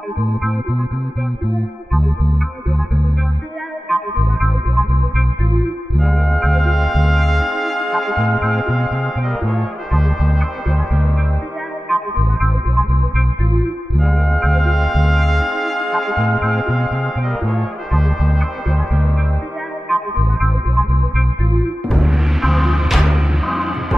どどどどどどど。